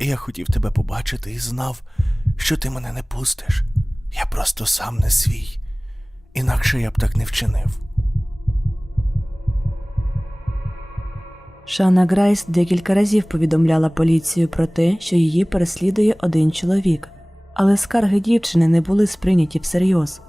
Я хотів тебе побачити і знав, що ти мене не пустиш. Я просто сам не свій. Інакше я б так не вчинив. Шана Грайс декілька разів повідомляла поліцію про те, що її переслідує один чоловік, але скарги дівчини не були сприйняті всерйоз.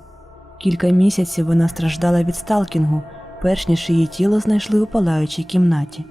Кілька місяців вона страждала від сталкінгу, перш ніж її тіло знайшли у палаючій кімнаті.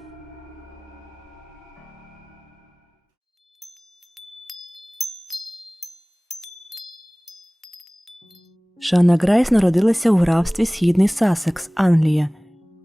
Шана Грайс народилася у графстві Східний Сасекс, Англія.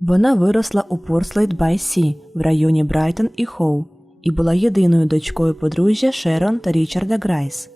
Вона виросла у Порслейд бай Сі в районі Брайтон і Хоу і була єдиною дочкою подружжя Шерон та Річарда Грайс.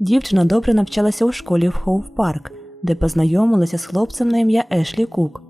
Дівчина добре навчалася у школі в Хоув Парк, де познайомилася з хлопцем на ім'я Ешлі Кук.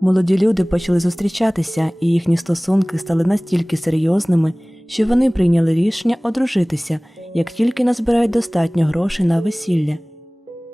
Молоді люди почали зустрічатися, і їхні стосунки стали настільки серйозними, що вони прийняли рішення одружитися, як тільки назбирають достатньо грошей на весілля.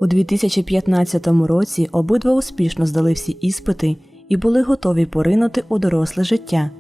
У 2015 році обидва успішно здали всі іспити і були готові поринути у доросле життя.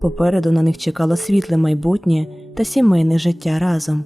Попереду на них чекало світле майбутнє та сімейне життя разом.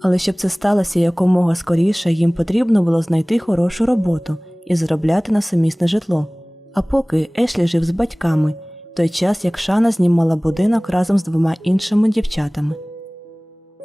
Але щоб це сталося якомога скоріше, їм потрібно було знайти хорошу роботу і заробляти на сумісне житло. А поки Ешлі жив з батьками, в той час як Шана знімала будинок разом з двома іншими дівчатами.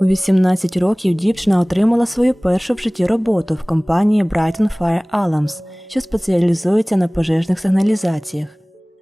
У 18 років дівчина отримала свою першу в житті роботу в компанії Brighton Fire Alarms, що спеціалізується на пожежних сигналізаціях.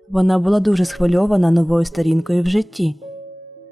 Вона була дуже схвильована новою сторінкою в житті.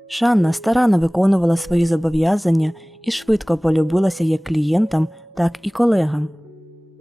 Шанна старанно виконувала свої зобов'язання і швидко полюбилася як клієнтам, так і колегам.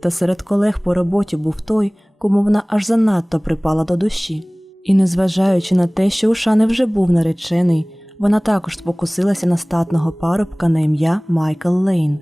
Та серед колег по роботі був той, кому вона аж занадто припала до душі. І незважаючи на те, що у Шани вже був наречений, вона також спокусилася на статного парубка на ім'я Майкл Лейн.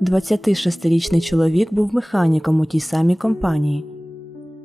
26-річний чоловік був механіком у тій самій компанії.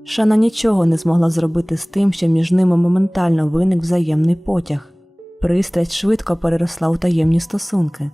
Шана нічого не змогла зробити з тим, що між ними моментально виник взаємний потяг. Пристрасть швидко переросла у таємні стосунки.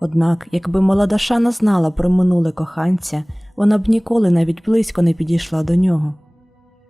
Однак, якби молода Шана знала про минуле коханця, вона б ніколи навіть близько не підійшла до нього.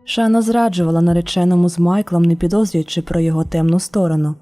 Шана зраджувала нареченому з Майклом, не підозрюючи про його темну сторону.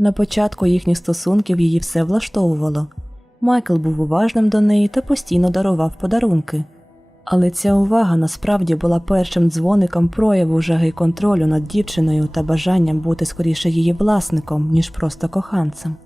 На початку їхніх стосунків її все влаштовувало. Майкл був уважним до неї та постійно дарував подарунки. Але ця увага насправді була першим дзвоником прояву жаги контролю над дівчиною та бажанням бути скоріше її власником, ніж просто коханцем.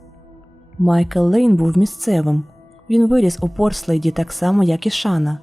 Майкл Лейн був місцевим. Він виріс у Порслейді так само, як і Шана.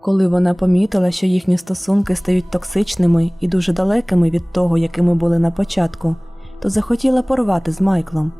Коли вона помітила, що їхні стосунки стають токсичними і дуже далекими від того, якими були на початку, то захотіла порвати з Майклом.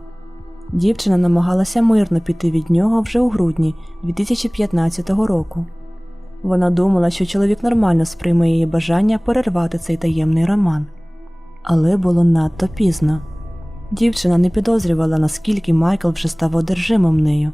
Дівчина намагалася мирно піти від нього вже у грудні 2015 року. Вона думала, що чоловік нормально сприйме її бажання перервати цей таємний роман. Але було надто пізно. Дівчина не підозрювала, наскільки Майкл вже став одержимим нею.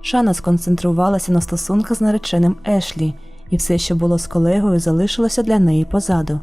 Шана сконцентрувалася на стосунках з нареченим Ешлі, і все, що було з колегою, залишилося для неї позаду.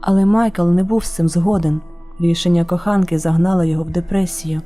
Але Майкл не був з цим згоден. Рішення коханки загнало його в депресію.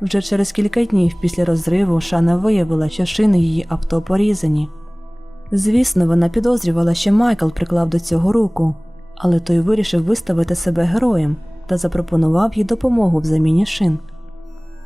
Вже через кілька днів після розриву Шана виявила, що шини її авто порізані. Звісно, вона підозрювала, що Майкл приклав до цього руку, але той вирішив виставити себе героєм та запропонував їй допомогу в заміні шин.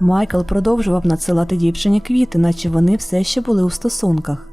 Майкл продовжував надсилати дівчині квіти, наче вони все ще були у стосунках.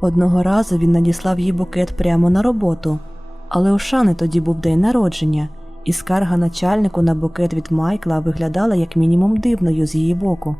Одного разу він надіслав їй букет прямо на роботу, але у Шани тоді був день народження, і скарга начальнику на букет від Майкла виглядала як мінімум дивною з її боку.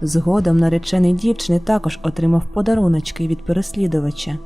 Згодом наречений дівчини також отримав подаруночки від переслідувача.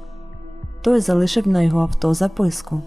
Той залишив на його авто записку.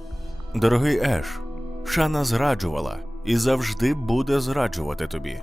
Дорогий Еш, Шана зраджувала і завжди буде зраджувати тобі.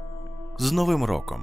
З Новим роком.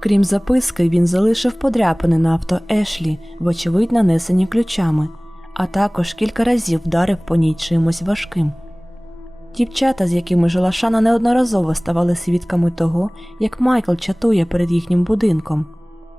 Крім записки, він залишив подряпини на авто Ешлі, вочевидь нанесені ключами, а також кілька разів вдарив по ній чимось важким. Дівчата, з якими жила Шана, неодноразово ставали свідками того, як Майкл чатує перед їхнім будинком.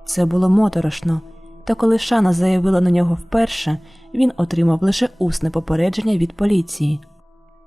Це було моторошно, та коли Шана заявила на нього вперше, він отримав лише усне попередження від поліції.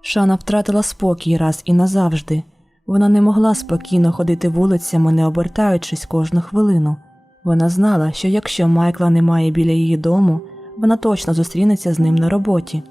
Шана втратила спокій раз і назавжди. Вона не могла спокійно ходити вулицями, не обертаючись кожну хвилину. Вона знала, що якщо Майкла немає біля її дому, вона точно зустрінеться з ним на роботі.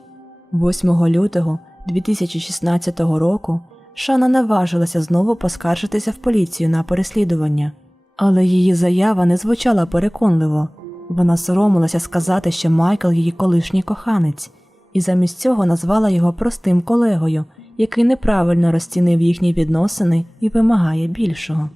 8 лютого 2016 року Шана наважилася знову поскаржитися в поліцію на переслідування, але її заява не звучала переконливо. Вона соромилася сказати, що Майкл її колишній коханець, і замість цього назвала його простим колегою, який неправильно розцінив їхні відносини і вимагає більшого.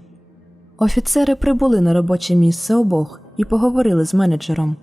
Офіцери прибули на робоче місце обох і поговорили з менеджером.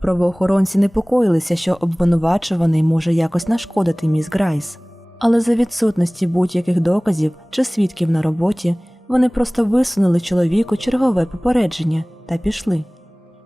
Правоохоронці непокоїлися, що обвинувачуваний може якось нашкодити міс Грайс, але за відсутності будь-яких доказів чи свідків на роботі вони просто висунули чоловіку чергове попередження та пішли.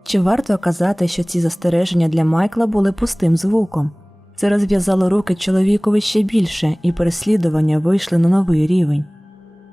Чи варто казати, що ці застереження для Майкла були пустим звуком? Це розв'язало руки чоловікові ще більше, і переслідування вийшли на новий рівень.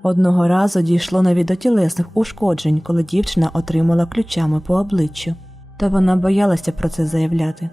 Одного разу дійшло навіть до тілесних ушкоджень, коли дівчина отримала ключами по обличчю, та вона боялася про це заявляти.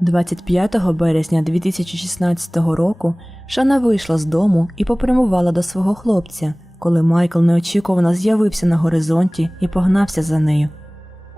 25 березня 2016 року Шана вийшла з дому і попрямувала до свого хлопця, коли Майкл неочікувано з'явився на горизонті і погнався за нею.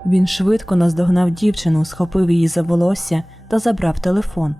Він швидко наздогнав дівчину, схопив її за волосся та забрав телефон.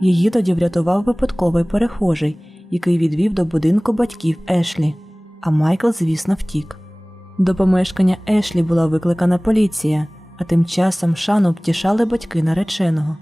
Її тоді врятував випадковий перехожий, який відвів до будинку батьків Ешлі, а Майкл, звісно, втік. До помешкання Ешлі була викликана поліція, а тим часом шану втішали батьки нареченого.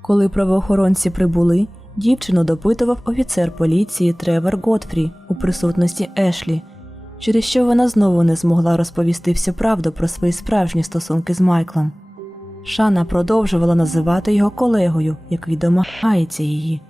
Коли правоохоронці прибули, дівчину допитував офіцер поліції Тревор Готфрі у присутності Ешлі, через що вона знову не змогла розповісти всю правду про свої справжні стосунки з Майклом. Шана продовжувала називати його колегою, який домагається її.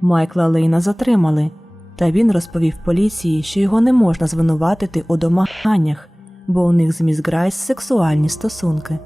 Майкла Лейна затримали, та він розповів поліції, що його не можна звинуватити у домаганнях, бо у них з міс Грайс сексуальні стосунки.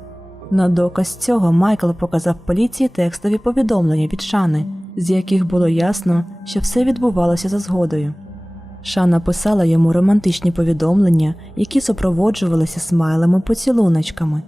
На доказ цього Майкл показав поліції текстові повідомлення від Шани, з яких було ясно, що все відбувалося за згодою. Шана писала йому романтичні повідомлення, які супроводжувалися смайлами поцілуночками.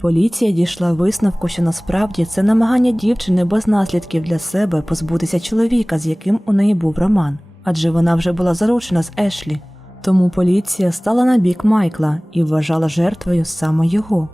Поліція дійшла висновку, що насправді це намагання дівчини без наслідків для себе позбутися чоловіка, з яким у неї був роман, адже вона вже була заручена з Ешлі. Тому поліція стала на бік Майкла і вважала жертвою саме його.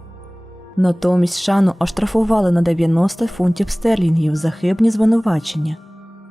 Натомість Шану оштрафували на 90 фунтів стерлінгів за хибні звинувачення.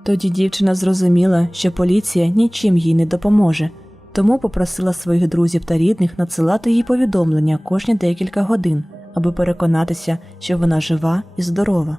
Тоді дівчина зрозуміла, що поліція нічим їй не допоможе, тому попросила своїх друзів та рідних надсилати їй повідомлення кожні декілька годин, аби переконатися, що вона жива і здорова.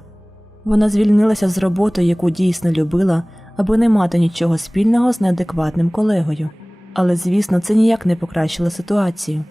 Вона звільнилася з роботи, яку дійсно любила, аби не мати нічого спільного з неадекватним колегою. Але, звісно, це ніяк не покращило ситуацію.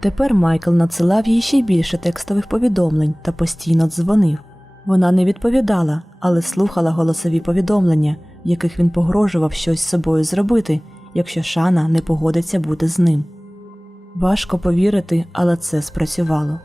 Тепер Майкл надсилав їй ще більше текстових повідомлень та постійно дзвонив. Вона не відповідала, але слухала голосові повідомлення, в яких він погрожував щось з собою зробити, якщо Шана не погодиться бути з ним. Важко повірити, але це спрацювало.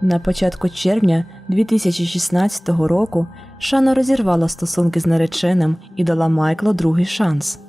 На початку червня 2016 року Шана розірвала стосунки з нареченим і дала Майклу другий шанс.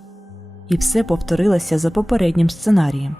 І все повторилося за попереднім сценарієм.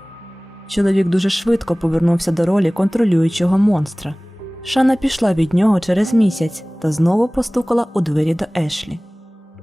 Чоловік дуже швидко повернувся до ролі контролюючого монстра. Шана пішла від нього через місяць та знову постукала у двері до Ешлі.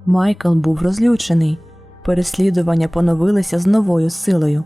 Майкл був розлючений. Переслідування поновилися з новою силою.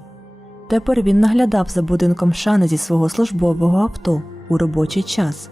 Тепер він наглядав за будинком Шани зі свого службового авто у робочий час.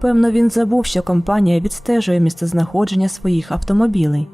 Певно, він забув, що компанія відстежує місцезнаходження своїх автомобілей.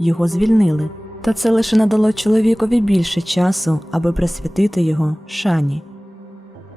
Його звільнили, та це лише надало чоловікові більше часу, аби присвятити його Шані.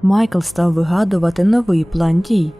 Майкл став вигадувати новий план дій.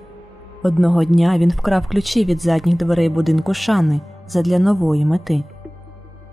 Одного дня він вкрав ключі від задніх дверей будинку Шани задля нової мети.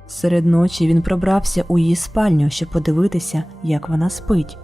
Серед ночі він пробрався у її спальню, щоб подивитися, як вона спить.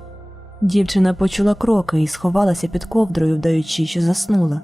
Дівчина почула кроки і сховалася під ковдрою, вдаючи, що заснула.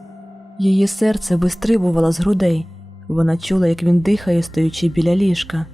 Її серце вистрибувало з грудей. Вона чула, як він дихає, стоючи біля ліжка.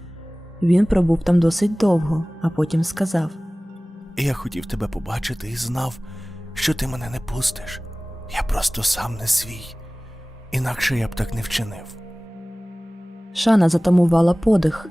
Він пробув там досить довго, а потім сказав: Я хотів тебе побачити і знав, що ти мене не пустиш. Я просто сам не свій. Інакше я б так не вчинив. Шана затамувала подих.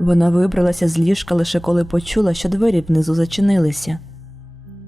Вона вибралася з ліжка лише коли почула, що двері внизу зачинилися.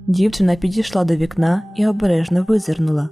Дівчина підійшла до вікна і обережно визирнула.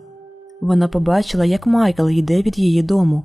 Вона побачила, як Майкл йде від її дому.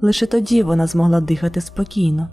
Лише тоді вона змогла дихати спокійно.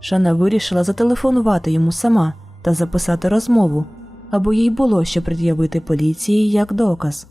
Шана вирішила зателефонувати йому сама та записати розмову, або їй було що пред'явити поліції як доказ.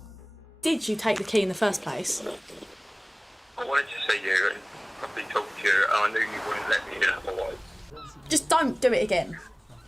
Did you take the key in the first place? I wanted to see you and properly talk to you, and I knew you wouldn't let me in otherwise. don't do it again.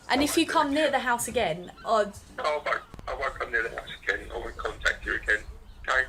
And if you come near the house again, I, No, I won't. I won't come near the house again. I won't contact you again. Okay?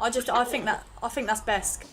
I just, I think that, I think that's best.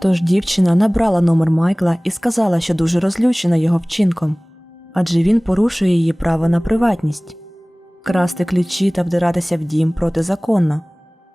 Тож дівчина набрала номер Майкла і сказала, що дуже розлючена його вчинком, адже він порушує її право на приватність, красти ключі та вдиратися в дім протизаконно.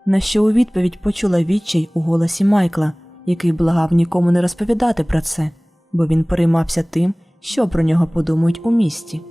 На що у відповідь почула відчай у голосі Майкла, який благав нікому не розповідати про це, бо він переймався тим, що про нього подумають у місті.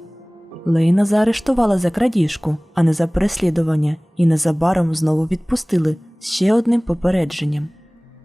Лейна заарештувала за крадіжку, а не за переслідування, і незабаром знову відпустили ще одним попередженням.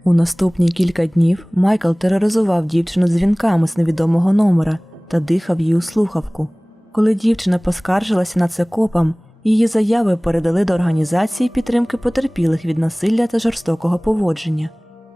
У наступні кілька днів Майкл тероризував дівчину дзвінками з невідомого номера та дихав їй у слухавку. Коли дівчина поскаржилася на це копам, її заяви передали до організації підтримки потерпілих від насилля та жорстокого поводження.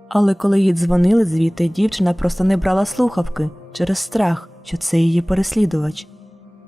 Але коли їй дзвонили звідти, дівчина просто не брала слухавки через страх, що це її переслідувач.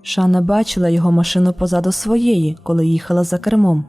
Шана бачила його машину позаду своєї, коли їхала за кермом.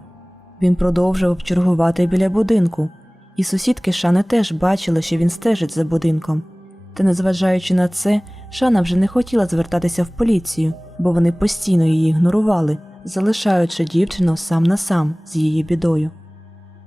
Він продовжував чергувати біля будинку, і сусідки Шани теж бачили, що він стежить за будинком. Та, незважаючи на це, Шана вже не хотіла звертатися в поліцію, бо вони постійно її ігнорували, залишаючи дівчину сам на сам з її бідою.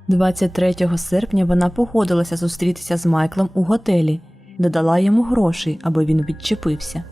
23 серпня вона погодилася зустрітися з Майклом у готелі, де дала йому грошей, аби він відчепився.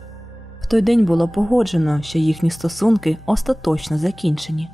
В той день було погоджено, що їхні стосунки остаточно закінчені.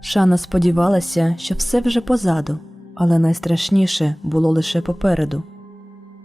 Шана сподівалася, що все вже позаду, але найстрашніше було лише попереду.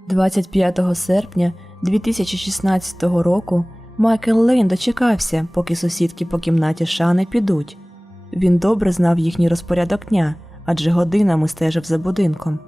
25 серпня 2016 року Майкл Лейн дочекався, поки сусідки по кімнаті Шани підуть. Він добре знав їхній розпорядок дня, адже годинами стежив за будинком.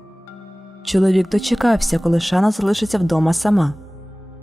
Чоловік дочекався, коли Шана залишиться вдома сама.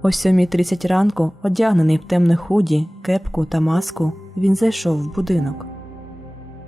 О 7.30 ранку, одягнений в темне худі, кепку та маску, він зайшов в будинок.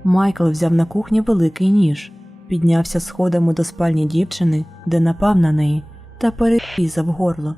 Майкл взяв на кухні великий ніж, піднявся сходами до спальні дівчини, де напав на неї, та перерізав горло.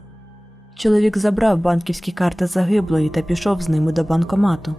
Чоловік забрав банківські карти загиблої та пішов з ними до банкомату.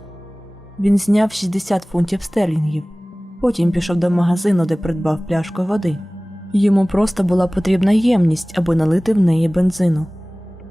Він зняв 60 фунтів стерлінгів, потім пішов до магазину, де придбав пляшку води. Йому просто була потрібна ємність, аби налити в неї бензину.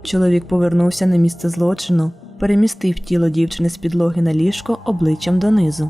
Чоловік повернувся на місце злочину, перемістив тіло дівчини з підлоги на ліжко обличчям донизу.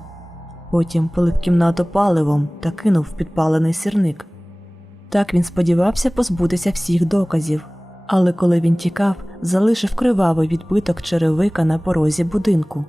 Потім полив кімнату паливом та кинув підпалений сірник. Так він сподівався позбутися всіх доказів, але коли він тікав, залишив кривавий відбиток черевика на порозі будинку.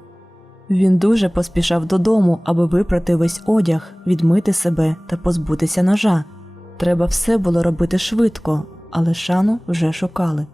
Він дуже поспішав додому, аби випрати весь одяг, відмити себе та позбутися ножа. Треба все було робити швидко, але шану вже шукали.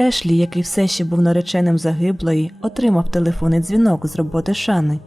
Ешлі, який все ще був нареченим загиблої, отримав телефонний дзвінок з роботи Шани.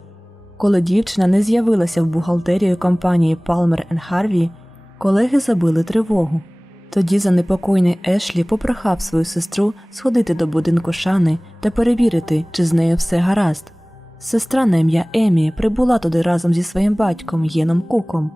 Коли дівчина не з'явилася в бухгалтерію компанії Palmer Harvey, колеги забили тривогу. Тоді занепокоєний Ешлі попрохав свою сестру сходити до будинку Шани та перевірити, чи з нею все гаразд. Сестра на ім'я Емі прибула туди разом зі своїм батьком Єном Куком.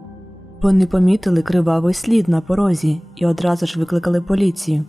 Вони помітили кривавий слід на порозі і одразу ж викликали поліцію.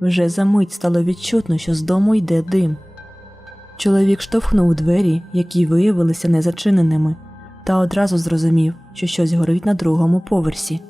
Вже за мить стало відчутно, що з дому йде дим. Чоловік штовхнув двері, які виявилися незачиненими, та одразу зрозумів, що щось горить на другому поверсі.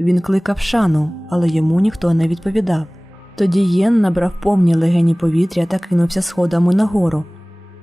Він кликав шану, але йому ніхто не відповідав. Тоді Єн набрав повні легені повітря та кинувся сходами нагору.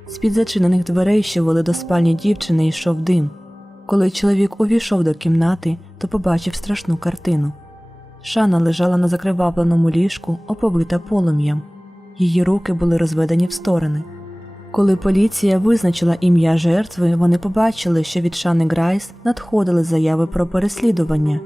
З-під зачинених дверей, що вели до спальні дівчини, йшов дим. Коли чоловік увійшов до кімнати, то побачив страшну картину. Шана лежала на закривавленому ліжку, оповита полум'ям. Її руки були розведені в сторони. Коли поліція визначила ім'я жертви, вони побачили, що від Шани Грайс надходили заяви про переслідування.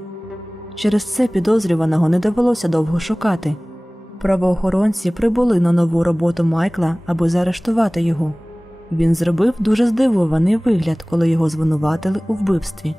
Через це підозрюваного не довелося довго шукати. Правоохоронці прибули на нову роботу Майкла, аби заарештувати його. Він зробив дуже здивований вигляд, коли його звинуватили у вбивстві.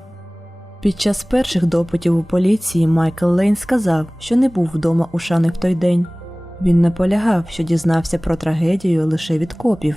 Під час перших допитів у поліції Майкл Лейн сказав, що не був вдома у Шани в той день. Він наполягав, що дізнався про трагедію лише від копів.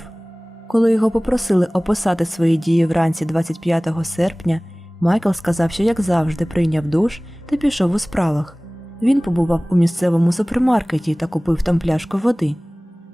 Коли його попросили описати свої дії вранці 25 серпня, Майкл сказав, що, як завжди, прийняв душ та пішов у справах. Він побував у місцевому супермаркеті та купив там пляшку води.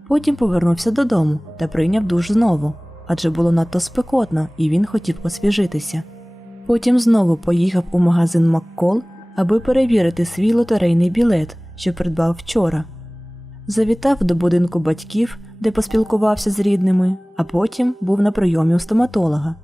Потім повернувся додому та прийняв душ знову, адже було надто спекотно і він хотів освіжитися. Потім знову поїхав у магазин Маккол, аби перевірити свій лотерейний білет, що придбав вчора. Завітав до будинку батьків, де поспілкувався з рідними, а потім був на прийомі у стоматолога.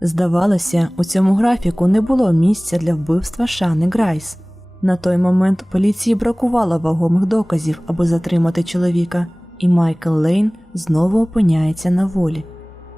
Здавалося, у цьому графіку не було місця для вбивства Шани Грайс. На той момент поліції бракувало вагомих доказів, аби затримати чоловіка, і Майкл Лейн знову опиняється на волі.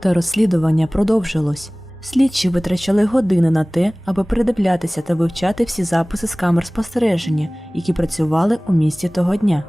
Та розслідування продовжилось. Слідчі витрачали години на те, аби придивлятися та вивчати всі записи з камер спостереження, які працювали у місті того дня.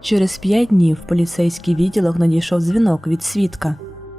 Через п'ять днів поліцейський відділок надійшов дзвінок від свідка.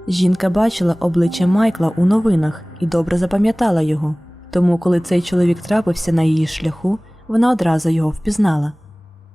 Жінка бачила обличчя Майкла у новинах і добре запам'ятала його. Тому, коли цей чоловік трапився на її шляху, вона одразу його впізнала.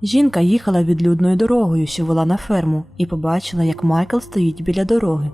Жінка їхала відлюдною дорогою, що вела на ферму, і побачила, як Майкл стоїть біля дороги.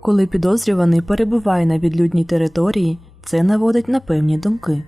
Коли підозрюваний перебуває на відлюдній території, це наводить на певні думки.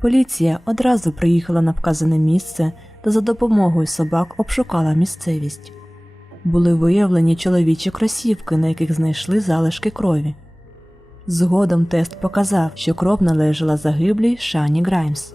Поліція одразу приїхала на вказане місце та за допомогою собак обшукала місцевість. Були виявлені чоловічі кросівки, на яких знайшли залишки крові. Згодом тест показав, що кров належала загиблій Шані Граймс.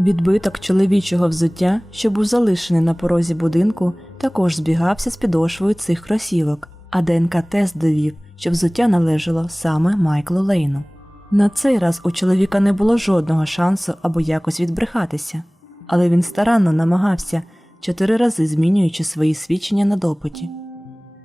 Відбиток чоловічого взуття, що був залишений на порозі будинку, також збігався з підошвою цих кросівок, а ДНК-тест довів, що взуття належало саме Майклу Лейну. На цей раз у чоловіка не було жодного шансу або якось відбрехатися, але він старанно намагався, чотири рази змінюючи свої свідчення на допиті.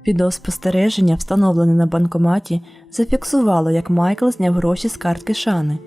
Відеоспостереження, встановлене на банкоматі, зафіксувало, як Майкл зняв гроші з картки Шани.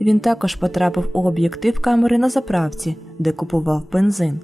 Він також потрапив у об'єктив камери на заправці, де купував бензин.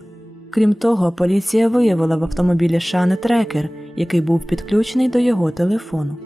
Крім того, поліція виявила в автомобілі Шани трекер, який був підключений до його телефону.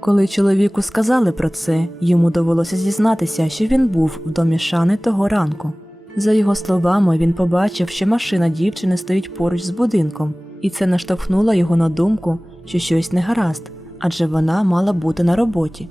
Коли чоловіку сказали про це, йому довелося зізнатися, що він був в домі Шани того ранку. За його словами, він побачив, що машина дівчини стоїть поруч з будинком, і це наштовхнуло його на думку, що щось не гаразд, адже вона мала бути на роботі.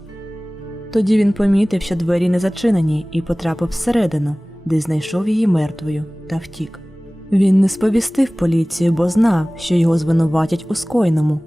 Тоді він помітив, що двері не зачинені, і потрапив всередину, де знайшов її мертвою та втік. Він не сповістив поліцію, бо знав, що його звинуватять у скоєному.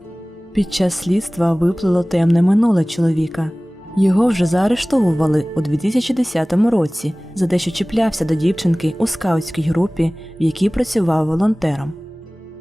Під час слідства виплило темне минуле чоловіка. Його вже заарештовували у 2010 році за те, що чіплявся до дівчинки у скаутській групі, в якій працював волонтером.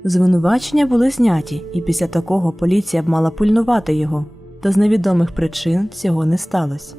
Звинувачення були зняті, і після такого поліція б мала пильнувати його, та з невідомих причин цього не сталося.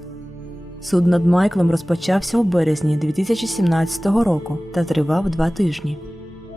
Суд над Майклом розпочався у березні 2017 року та тривав два тижні.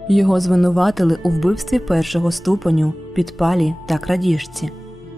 Його звинуватили у вбивстві першого ступеню, підпалі та крадіжці.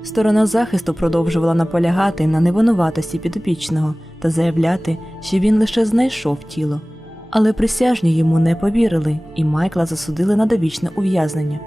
Сторона захисту продовжувала наполягати на невинуватості підопічного та заявляти, що він лише знайшов тіло. Але присяжні йому не повірили, і Майкла засудили на довічне ув'язнення.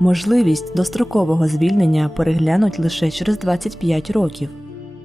Можливість дострокового звільнення переглянуть лише через 25 років.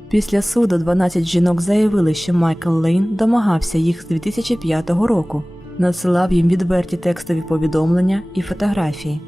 Після суду 12 жінок заявили, що Майкл Лейн домагався їх з 2005 року, надсилав їм відверті текстові повідомлення і фотографії.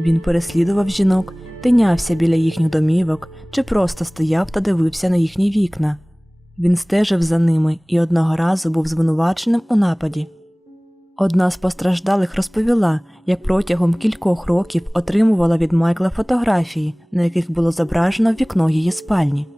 Він переслідував жінок, тинявся біля їхніх домівок чи просто стояв та дивився на їхні вікна. Він стежив за ними і одного разу був звинуваченим у нападі. Одна з постраждалих розповіла, як протягом кількох років отримувала від Майкла фотографії, на яких було зображено вікно її спальні.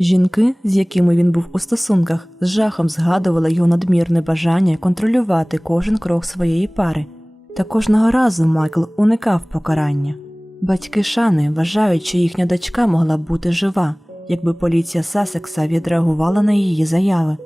Жінки, з якими він був у стосунках, з жахом згадували його надмірне бажання контролювати кожен крок своєї пари. Та кожного разу Майкл уникав покарання. Батьки Шани вважають, що їхня дочка могла б бути жива, якби поліція Сасекса відреагувала на її заяви.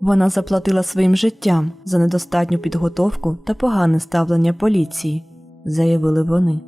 Вона заплатила своїм життям за недостатню підготовку та погане ставлення поліції, заявили вони.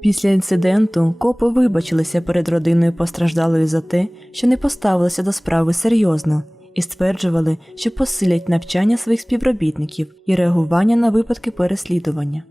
Після інциденту копи вибачилися перед родиною постраждалої за те, що не поставилися до справи серйозно, і стверджували, що посилять навчання своїх співробітників і реагування на випадки переслідування.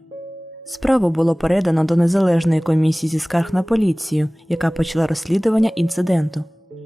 Справу було передано до незалежної комісії зі скарг на поліцію, яка почала розслідування інциденту.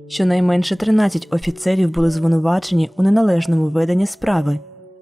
Щонайменше 13 офіцерів були звинувачені у неналежному веденні справи,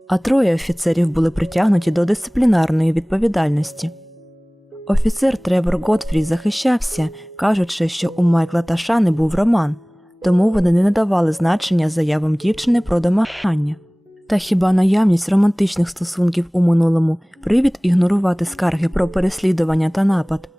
а троє офіцерів були притягнуті до дисциплінарної відповідальності. Офіцер Тревор Готфрі захищався, кажучи, що у Майкла та Шани був роман, тому вони не надавали значення заявам дівчини про домагання. Та хіба наявність романтичних стосунків у минулому привід ігнорувати скарги про переслідування та напад?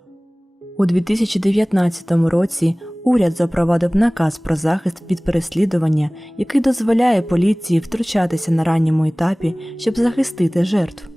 У 2019 році уряд запровадив наказ про захист від переслідування, який дозволяє поліції втручатися на ранньому етапі, щоб захистити жертв.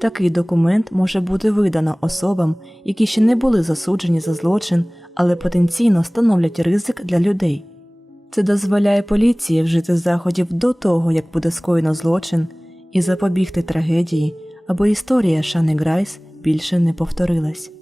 Такий документ може бути видано особам, які ще не були засуджені за злочин, але потенційно становлять ризик для людей. Це дозволяє поліції вжити заходів до того, як буде скоєно злочин, і запобігти трагедії, або історія Шани Грайс більше не повторилась.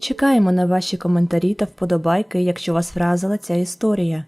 Чекаємо на ваші коментарі та вподобайки, якщо вас вразила ця історія.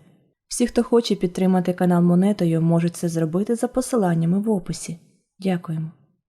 Всі, хто хоче підтримати канал монетою, можуть це зробити за посиланнями в описі. Дякуємо.